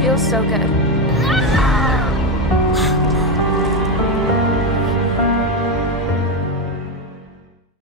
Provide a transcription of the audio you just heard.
feels so good.